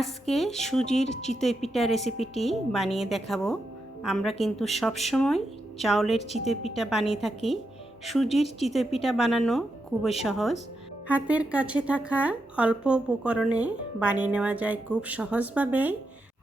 আজকে সুজির চিতই পিঠা রেসিপিটি বানিয়ে দেখাবো। আমরা কিন্তু সবসময় চাউলের চিতই পিঠা বানিয়ে থাকি। সুজির চিতই পিঠা বানানো খুবই সহজ। হাতের কাছে থাকা অল্প উপকরণে বানিয়ে নেওয়া যায় খুব সহজভাবে।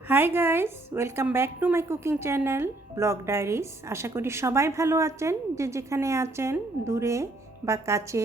Hi guys, welcome back to my cooking channel, vlog diaries. আশা করি সবাই ভালো আছেন, যে যেখানে আছেন, দূরে বা কাছে।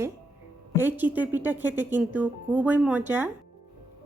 এই চিতই পিঠা খেতে কিন্তু খুবই মজা।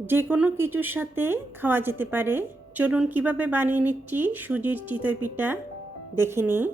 যে কোনো কিছুর সাথে খাওয়া যেতে পারে। চলুন কীভাবে বানিয়ে নিচ্ছি সুজির চিতই পিঠা? দেখে নিই।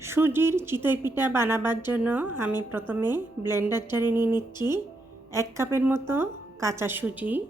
সুজির চিতই পিঠা বানাবার জন্য আমি প্রথমে ব্লেন্ডার জারে নিয়ে নিচ্ছি এক কাপের মতো কাঁচা সুজি।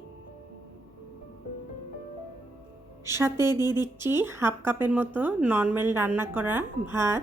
সাথে দিয়ে দিচ্ছি হাফ কাপের মতো নর্মাল রান্না করা ভাত।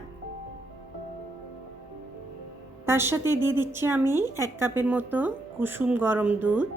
তার সাথে দিয়ে দিচ্ছি আমি এক কাপের মতো কুসুম গরম দুধ।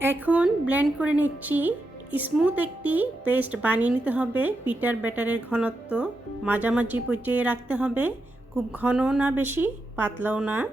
এখন ব্লেন্ড করে নিচ্ছি। স্মুথ একটি পেস্ট বানিয়ে নিতে হবে। পিটার ব্যাটারের ঘনত্ব মাঝামাঝি পর্যায়ে রাখতে হবে। খুব ঘনও না, বেশি পাতলাও না।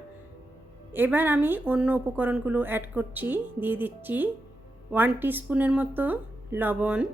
এবার আমি অন্য উপকরণগুলো অ্যাড করছি। দিয়ে দিচ্ছি ওয়ান স্পুনের মতো লবণ।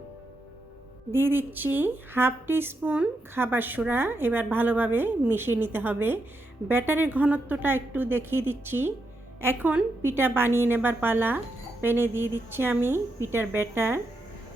দিয়ে দিচ্ছি হাফ স্পুন খাবার সোডা। এবার ভালোভাবে মিশিয়ে নিতে হবে। ব্যাটারের ঘনত্বটা একটু দেখিয়ে দিচ্ছি। এখন পিঠা বানিয়ে নেবার পালা। প্যানে দিয়ে দিচ্ছি আমি পিঠার ব্যাটার।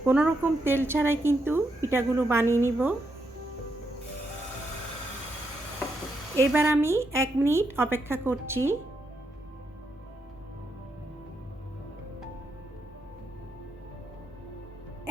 কোনো রকম তেল ছাড়াই কিন্তু পিঠাগুলো বানিয়ে নিব। এবার আমি এক মিনিট অপেক্ষা করছি।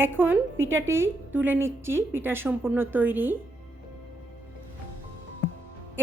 এখন পিঠাটি তুলে নিচ্ছি, পিঠা সম্পূর্ণ তৈরি।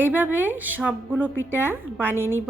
এইভাবে সবগুলো পিঠা বানিয়ে নিব।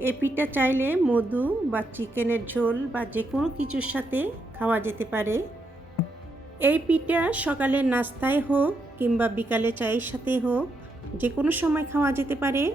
এই পিঠা চাইলে মধু বা চিকেনের ঝোল বা যে কোনো কিছুর সাথে খাওয়া যেতে পারে। এই পিঠা সকালের নাস্তায় হোক কিংবা বিকালে চায়ের সাথে হোক, যে কোনো সময় খাওয়া যেতে পারে।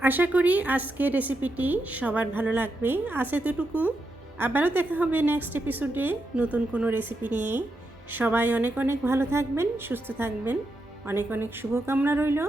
আশা করি আজকের রেসিপিটি সবার ভালো লাগবে। আজ এতটুকু। আবারও দেখা হবে নেক্সট এপিসোডে নতুন কোনো রেসিপি নিয়ে। সবাই অনেক অনেক ভালো থাকবেন, সুস্থ থাকবেন। অনেক অনেক শুভকামনা রইল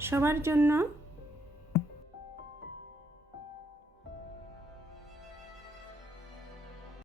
সবার জন্য।